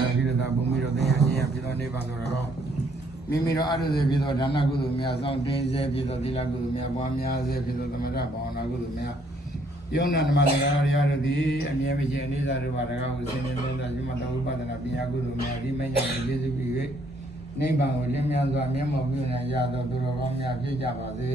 တာဒီလိုသာဘုံပြီးတော့သင်ရခြင်းရဖြစ်သောနိဗ္ဗာန်တော်တော်မိမိတို့အရုစေဖြစ်သောဒါနကုသိုလ်များဆောင်တင်စေဖြစ်သောသီလကုသိုလ်များပွားများစေဖြစ်သောသမထဘာဝနာကုသိုလ်များယုံနာနမတရားရရတို့သည်အမြဲမရှိအနိစ္စတို့ဘာတကားကိုဆင်းရဲသုံးသပ်ခြင်းမတော်ဥပဒနာပညာကုသိုလ်များဒီမညာကိုကျေးဇူးပြု၍နိဗ္ဗာန်ကိုလင်းမြန်စွာမျက်မှောက်ပြုနိုင်ကြသောသူတော်ကောင်းများဖြစ်ကြပါစေ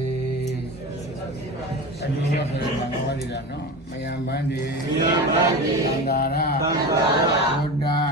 အဒီရောက်တဲ့ဘဂဝါဒီကနော်မယံပန်းဒီမယံပန်းဒီသံဃာရသံဃာရဘုဒ္ဓဘုဒ္ဓဒုက္ခ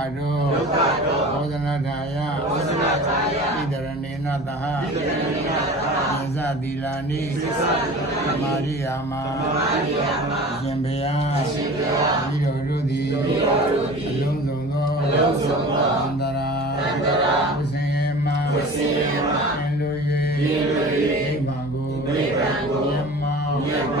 တောဒုက္ခတောဘောဇနာထာယဘောဇနာထာယဣဒရဏေနသဟဣဒရဏေနသဟသစ္စာသီလာနိသစ္စာသီလာနိမာရိယာမမာရိယာမရှင်ဘုရားရှင်ဘုရားဤတော်တို့သည်ဤတော်တို့သည်အလုံးစုံသောအလုံးစုံသောအန္တရာအန္တရာဝိစင်ယမဝိစင်ယမအင်လို၍အင်လို၍နိဗ္ဗာန်ကိုနိဗ္ဗာန်ကိုယမယမ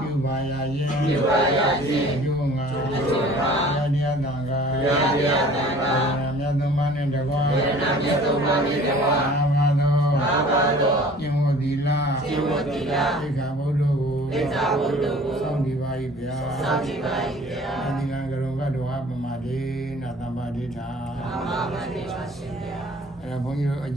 ပြုပါရခြင်းပြုပါရခြင်းပြုငါပြုငါရတရားတံဃာ ရတရားတံဃာမြတ်သုံးပါးနှင့်တကွာရဏမြတ်သုံးပါးနှင့်တကွာအာဘာသောအာဘာသောကျင့်ဝတ်သီလကျင့်ဝတ်သီလသိက္ခာပုဒ်တို့ကိုသိက္ခာပုဒ်တို့ကိုစောင့်တည်ပါ၏ဗျာစောင့်တည်ပါ၏ဗျာအဒီလံကရုံကတောအပမဒေနာသမ္ပါဒိဋ္ဌာအာမမဒေပါရှင်ဗျာအဲ့ဒါဘုန်းကြီးတို့အ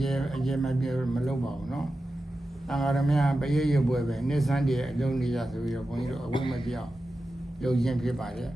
ကျဲအကျဲမပြေမလုပ်ပါဘူးနော်တန်ဃာရမယပရိယပွဲပဲနိစ္စန်တည်းအလုံးနေရဆိုပြီးတော့ဘုန်းကြီးတို့အဝိမပြောင်းလုပ်ခြင်းဖြစ်ပါတယ်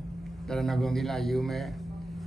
တရဏဂုံသီလယူမယ်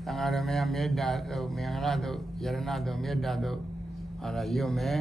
တန်ဃာရမယမေတ္တာတို့မင်္ဂလာတို့ယရဏတို့မေတ္တာတို့ဟာလာယူမယ်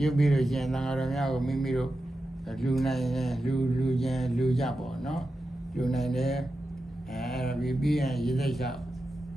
ယူပြီးလို့ရှိရင်တန်ဃာရမယကိုမိမိတို့လူနိုင်ရင်လူလူချင်းလူကြပေါ့နော်လူနိုင်တယ်အဲအဲ့ဒါပြီးပြီးရင်ရေသက်ချ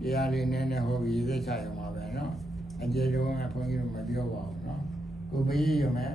တရားလေးနည်းနည်းဟောပြီးရေသက်ချရုံပါပဲနော်အကျေတုံးကဘုန်းကြီးတို့မပြောပါဘူးနော်ကိုပရိယမယ်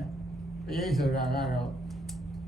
ပရိဆိုတာကတော့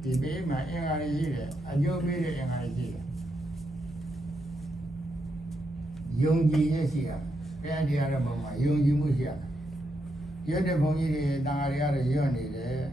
ဒီဘေးမှာအင်္ဂါလေးရှိတယ်အကျိုးပေးတဲ့အင်္ဂါလေးရှိတယ် ယုံကြည်ရရှိရဘုရားတရားရဲ့ဘုံမှာယုံကြည်မှုရှိရရွတ်တဲ့ဘုန်းကြီးတွေတန်ဃာတွေကတော့ရွတ်နေတယ်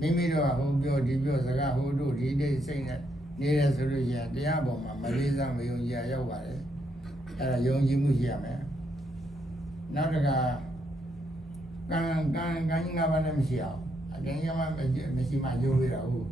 မိမိတို့ကဟိုပြောဒီပြောစကားဟိုတို့ဒီတိတ်စိတ်နဲ့နေတယ်ဆိုလို့ရှိရင်တရားပေါ်မှာမလေးစားမယုံကြည်ရရောက်ပါတယ်အဲ့ဒါယုံကြည်မှုရှိရမယ်နောက်တစ်ခါကံကံကံကြီးငါးပါးလည်းမရှိအောင်အကင်းကြီးမှမရှိမှကြိုးပေးတာဟုတ်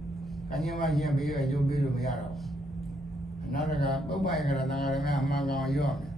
ကံကြီးမှချင်းပေးရကြိုးပေးလို့မရတော့ဘူးနောက်တစ်ခါပုပ္ပယကရတန်ဃာရမအမှန်ကောင်ရွတ်မယ်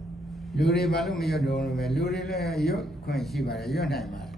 လူတွေဘာလို့မရွတ်တော့လို့ပဲလူတွေလည်းရွတ်ခွင့်ရှိပါတယ်ရွတ်နိုင်ပါတယ်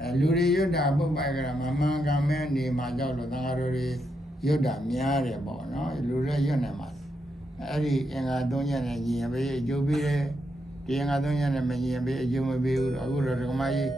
အဲလူတွေရွတ်တာပုပ္ပယကရမမှန်ကန်မဲ့နေမှာကြောက်လို့တန်ဃာတော်တွေရွတ်တာများတယ်ပေါ့နော်လူတွေရွတ်နိုင်ပါတယ်အဲ့ဒီအင်္ဂါ၃ရက်နဲ့ညီရင်ပေးအကျိုးပေးတယ်ဒီအင်္ဂါ၃ရက်နဲ့မညီရင်ပေးအကျိုးမပေးဘူးတော့အခုတော့ဒကမကြီး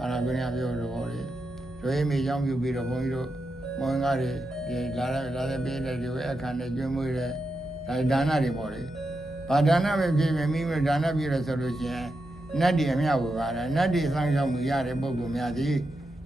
အာနာကုဏပြောတော့ဟောတယ်တို့ရေးမိကြောင်းပြုပြီးတော့ဘုန်းကြီးတို့မောင်ကားတွေဒီလာတဲ့လာတဲ့ပေးတဲ့ဒီအခါနဲ့ကျွေးမွေးတဲ့ဒါဒါနတွေပေါ့လေ ဘာဒါနပဲဖြစ်ဖြစ်မိမိဒါနပြည့်ရဆိုလို့ရှိရင်နတ်တွေအမြဝေပါတယ်နတ်တွေစောင့်ရှောက်မှုရတဲ့ပုဂ္ဂိုလ်များသည်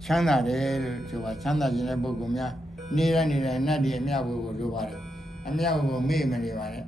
ချမ်းသာတယ်လို့ဆိုပါချမ်းသာခြင်းတဲ့ပုဂ္ဂိုလ်များနေရနေတဲ့နတ်တွေအမြဝေကိုလိုပါတယ်အမြဝေကိုမေ့မနေပါနဲ့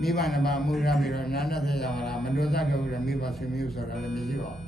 မိဘနှစ်ပါးမူရပြီးတော့နာနာသက်ရောက်လာမတော်တတ်တော့ဘူးမိဘဆွေမျိုးဆိုတာလည်းမရှိပါဘူး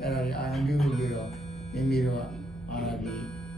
အဲ့ဒါကြီးအာရုံပြုပြီးတော့မိမိတို့ကအာရဒီ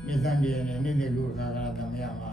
မြတ်စံပြေနဲ့နေ့နေ့လူသာကရသမယမှာ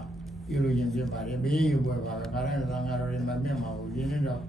ပြုလို့ရင်ဖြစ်ပါတယ်ဘေးယူပွဲပါပဲခါတိုင်းသံဃာတော်တွေမပြတ်မှာဘူးဒီနေ့တော့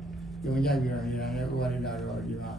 ယုံကြပြီးတော့နေတာနဲ့ဥပါရိတာတော့ဒီမှာ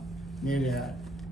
နေ့လေ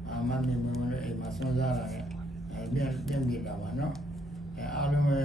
အာမမီမမလေးအိမ်မှာဆွမ်းစားလာတဲ့အဲပြန်ပြန်ပြတာပါနော်အဲအားလုံးပဲ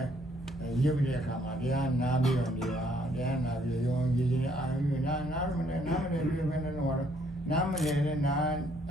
ရုပ်တဲ့အခါမှာတရားနာပြီးတော့နေပါတရားနာပြီးရုံကြည်ချင်းအာရုံပြုနာနာမနဲ့နာမနဲ့ပြည့်ပဲနဲ့တော့နာမနဲ့လည်းနာ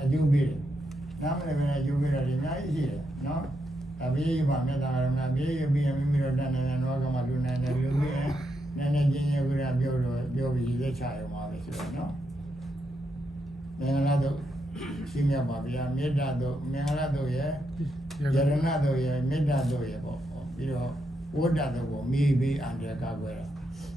အကျိုးပေးတယ်နာမနဲ့ပဲအကျိုးပေးတာဒီအများကြီးရှိတယ်နော်အဘေးမှာမြတ်တာရမဘေးရပြီးမိမိတို့တန်နေတယ်တော့ကမှလူနိုင်တယ်လူပြီးရင်နည်းနည်းချင်းချင်းကပြောတော့ပြောပြီးလက်ချရုံပါပဲဆိုတော့နော်မင်္ဂလာတို့ ရှိမြတ်ပါဗျာမေတ္တာတို့မင်္ဂလာတို့ရဲ့ယရဏတို့ရဲ့မေတ္တာတို့ရဲ့ပေါ့ပြီးတော့ဝဋ္ဌတို့ကိုမိပြီးအန္တရာယ်ကာကွယ်တာ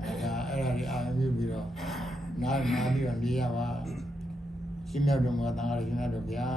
အဲဒါအဲ့ဒါလေးအာရုံပြုပြီးတော့နားနားပြီးတော့နေရပါရှိမြတ်တို့မှာတန်ခါရရှင်တို့ဗျာ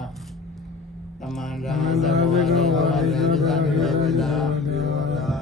တမန္တမသဗ္ဗဝေဒေဝါဒေဝတာဒေဝတာ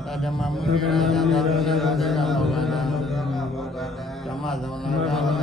သတ္တမမုနိရာသတ္တဝေဒေဝတာမောဂနာဓမ္မသောနာကာလော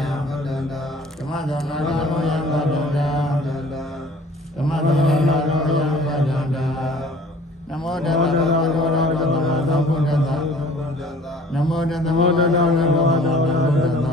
ယံဗဒန္တာဓမ္မသောနာကာ နမောတတ္တဗုဒ္ဓရောဓသမ္မာသမ္ဗုဒ္ဓတ္တ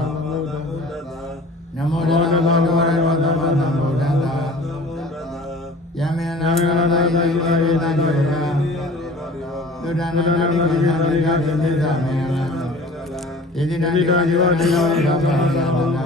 နမောတတ္တဗုဒ္ဓရောဓသမ္မာသမ္ဗုဒ္ဓတ္တယမေနာနာသာယိတေဝေတတိဝရသုဒ္ဓနာနာတိကေနာတိယာတိသမေနာယေတိနာတိဝါယောနာယောဓမ္မသာသနာ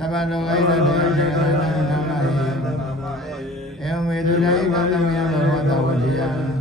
ဗ္ဗလောကိတတေတေကရဏနာမဟိသမ္မာဟေဧဝမေတုဒိကံသမယဘောဓဝတ္တယံ